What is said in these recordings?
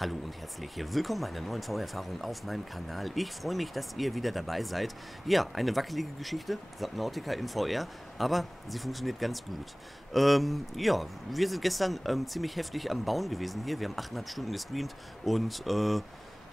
Hallo und herzlich willkommen bei einer neuen VR-Erfahrung auf meinem Kanal. Ich freue mich, dass ihr wieder dabei seid. Ja, eine wackelige Geschichte, Subnautica in VR, aber sie funktioniert ganz gut. Ähm, ja, wir sind gestern ähm, ziemlich heftig am Bauen gewesen hier. Wir haben 8,5 Stunden gestreamt und äh,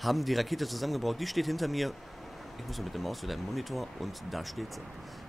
haben die Rakete zusammengebaut. Die steht hinter mir. Ich muss mal mit der Maus wieder im Monitor und da steht sie.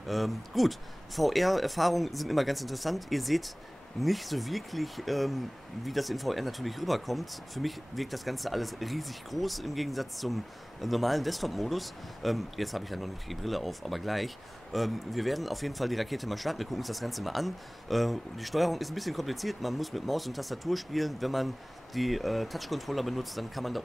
Ähm, gut, VR-Erfahrungen sind immer ganz interessant. Ihr seht nicht so wirklich, ähm, wie das in VR natürlich rüberkommt. Für mich wirkt das Ganze alles riesig groß im Gegensatz zum äh, normalen Desktop-Modus. Ähm, jetzt habe ich ja noch nicht die Brille auf, aber gleich. Ähm, wir werden auf jeden Fall die Rakete mal starten. Wir gucken uns das Ganze mal an. Äh, die Steuerung ist ein bisschen kompliziert. Man muss mit Maus und Tastatur spielen. Wenn man die äh, Touch-Controller benutzt, dann kann man da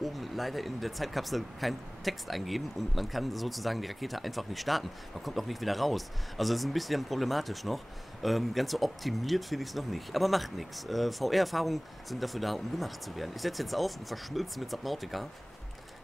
oben leider in der Zeitkapsel keinen Text eingeben und man kann sozusagen die Rakete einfach nicht starten. Man kommt auch nicht wieder raus. Also das ist ein bisschen problematisch noch. Ähm, ganz so optimiert finde ich es noch nicht. Aber macht nichts. Äh, VR-Erfahrungen sind dafür da, um gemacht zu werden. Ich setze jetzt auf und verschmilze mit Subnautica.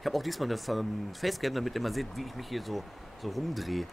Ich habe auch diesmal eine ähm, Facecam, damit ihr mal seht, wie ich mich hier so, so rumdrehe.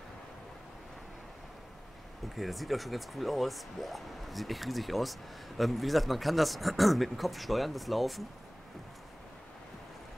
Okay, das sieht auch schon ganz cool aus. Boah, sieht echt riesig aus. Ähm, wie gesagt, man kann das mit dem Kopf steuern, das Laufen.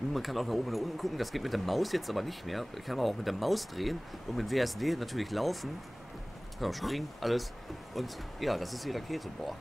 Und man kann auch nach oben und nach unten gucken. Das geht mit der Maus jetzt aber nicht mehr. Ich kann aber auch mit der Maus drehen und mit WSD natürlich laufen. Kann auch springen, alles. Und ja, das ist die Rakete. Boah.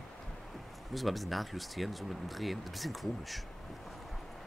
Muss mal ein bisschen nachjustieren, so mit dem Drehen. Ein bisschen komisch.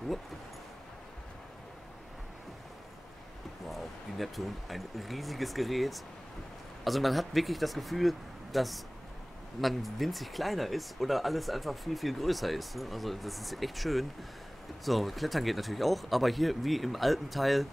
Wow, die Neptun. Ein riesiges Gerät. Also man hat wirklich das Gefühl, dass man winzig kleiner ist oder alles einfach viel, viel größer ist. Ne? Also das ist echt schön. So, Klettern geht natürlich auch, aber hier wie im alten Teil,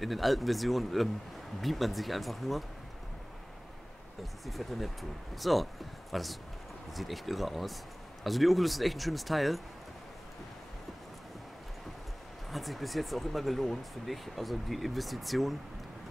in den alten Versionen, ähm, beamt man sich einfach nur. Das ist die fette Neptun. So, das sieht echt irre aus. Also die Oculus ist echt ein schönes Teil. Hat sich bis jetzt auch immer gelohnt, finde ich. Also die Investition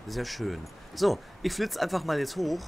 sehr schön. So, ich flitze einfach mal jetzt hoch.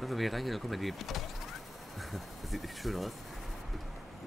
Wenn wir hier reingehen, dann kommen wir die... das sieht echt schön aus.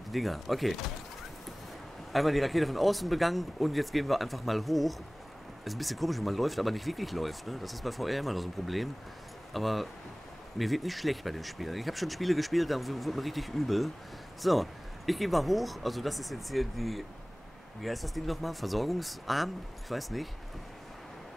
Die Dinger. Okay. Einmal die Rakete von außen begangen und jetzt gehen wir einfach mal hoch. Ist ein bisschen komisch, wenn man läuft, aber nicht wirklich läuft. Ne? Das ist bei VR immer noch so ein Problem. Aber mir wird nicht schlecht bei den Spielen. Ich habe schon Spiele gespielt, da wird mir richtig übel. So, ich gehe mal hoch. Also das ist jetzt hier die... Wie heißt das Ding nochmal? Versorgungsarm? Ich weiß nicht.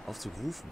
Aufzurufen.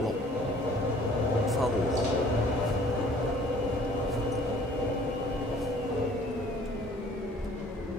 Wow. Fahr hoch.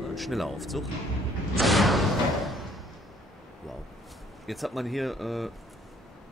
Ein schneller Aufzug. Wow. Jetzt hat man hier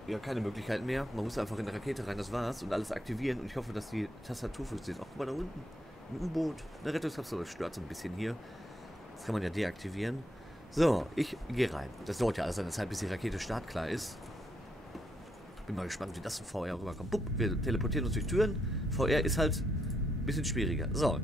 äh, ja keine Möglichkeit mehr. Man muss einfach in der Rakete rein, das war's. Und alles aktivieren. Und ich hoffe, dass die Tastatur funktioniert. Auch guck mal da unten. Ein U-Boot. Eine Rettungskapsel. Das stört so ein bisschen hier. Das kann man ja deaktivieren. So, ich gehe rein. Das dauert ja alles eine Zeit, bis die Rakete startklar ist. Bin mal gespannt, wie das in VR rüberkommt. Bupp, wir teleportieren uns durch Türen. VR ist halt ein bisschen schwieriger. So.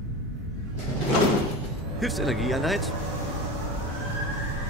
Hilfsenergieeinheit.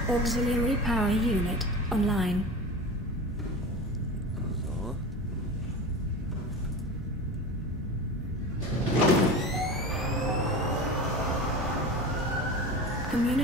Auxiliary Power Unit online. So.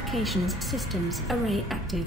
Communications Systems Array active.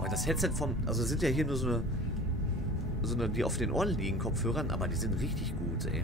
Oh, das Headset vom... Also sind ja hier nur so eine... So eine, die auf den Ohren liegen, Kopfhörern, aber die sind richtig gut, ey.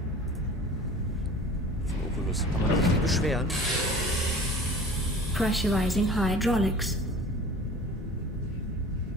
Von Oculus kann man sich nicht beschweren. Pressurizing hydraulics.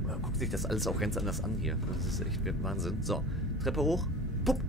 Ja, guckt sich das alles auch ganz anders an hier. Das ist echt Wahnsinn. So, Treppe hoch. Pupp.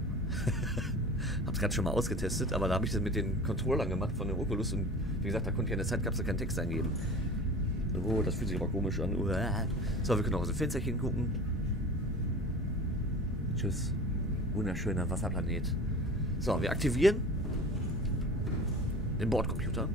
Hab's gerade schon mal ausgetestet, aber da habe ich das mit den Controllern gemacht von der Oculus und wie gesagt, da konnte ich in der Zeitkapsel keinen Text eingeben. Oh, das fühlt sich aber komisch an. Uah. So, wir können auch aus dem Fensterchen gucken. Tschüss. Wunderschöner Wasserplanet. So, wir aktivieren den Bordcomputer.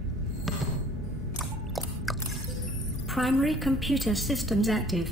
Primary Computer Systems active.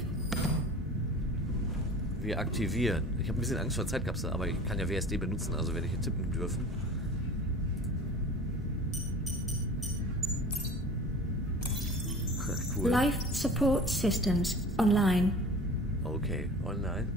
Wir aktivieren. Ich habe ein bisschen Angst vor Zeitkapsel, aber ich kann ja WSD benutzen, also werde ich hier tippen dürfen. Cool. Life Support Systems online. Okay, online.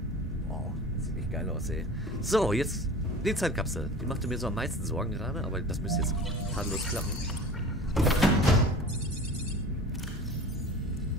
Das sieht echt geil aus, ey. So, jetzt die Zeitkapsel. Die machte mir so am meisten Sorgen gerade, aber das müsste jetzt tadellos klappen.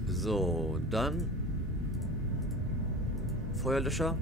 So, dann Feuerlöscher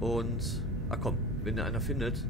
und ach komm, wenn da einer findet,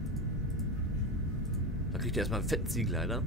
dann kriegt er erstmal einen fetten Ziegleiter.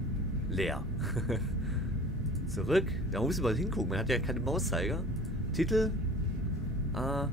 leer. Zurück. Da muss man mal hingucken. Man hat ja keine Mauszeiger. Titel. A.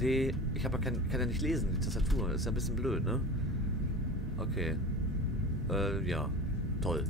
D. Ich habe kann, kann ja nicht lesen, die Tastatur. Ist ja ein bisschen blöd, ne? Okay. Äh, ja. Toll.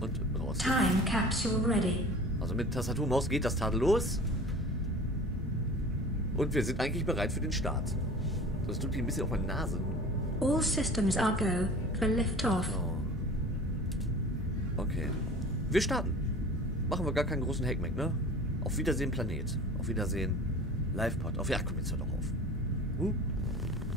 Und raus. Time capsule ready. Also mit Tastatur und Maus geht das tadellos. Und wir sind eigentlich bereit für den Start. Das tut die ein bisschen auf meine Nase. All systems are go for liftoff. Oh. Okay. Wir starten. Machen wir gar keinen großen Hackmack, ne? Auf Wiedersehen, Planet. Auf Wiedersehen, Livepod. Auf ja, komm jetzt hör doch auf. Huh?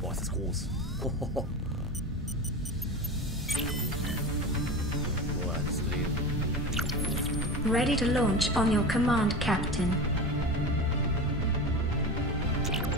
Boah, ist das groß. Boah, das drehen. Ready to launch on your command, Captain.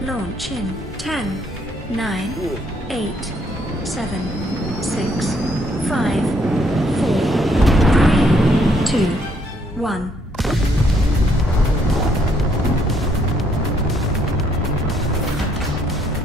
Launch in 10, 9, 8, 7, 6, 5, 4, 3, 2, 1.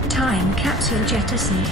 Time capsule jettisoned.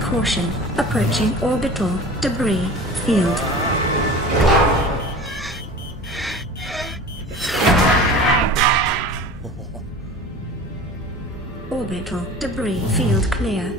Caution, approaching orbital debris field. Orbital debris field clear.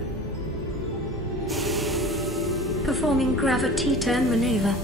Performing gravity turn maneuver.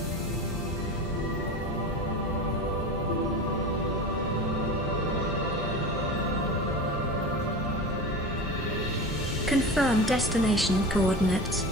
Confirm destination coordinates.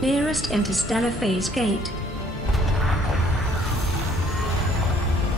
Nearest interstellar phase gate.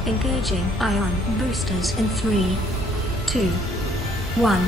Engaging ion boosters in three, two, one.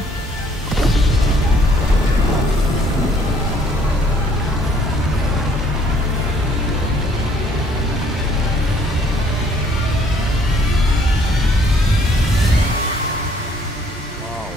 Wow.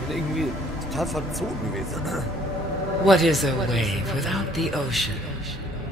Ich bin irgendwie total verzogen gewesen. What is a wave without the ocean?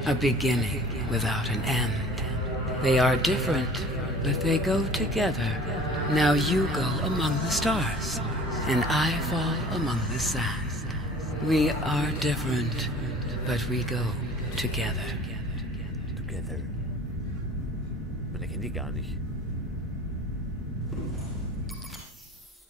A beginning without an end. They are different, but they go together. Now you go among the stars, and I fall among the sand. We are different, but we go together. Together. Man erkennt die gar nicht.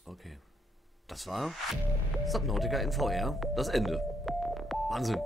Okay. Das war Subnautica in VR. Das Ende. Wahnsinn.